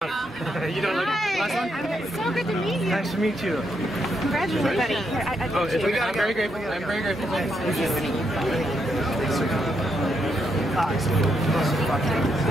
you don't look last one? It's so good to meet you. Nice to meet you. Congratulations. Here, I, I, Oh, it's okay. I'm very grateful. I'm very grateful.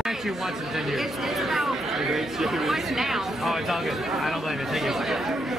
Thank you once in ten years. it's, it's about what's now. Oh, it's all good. I don't blame you. Thank you.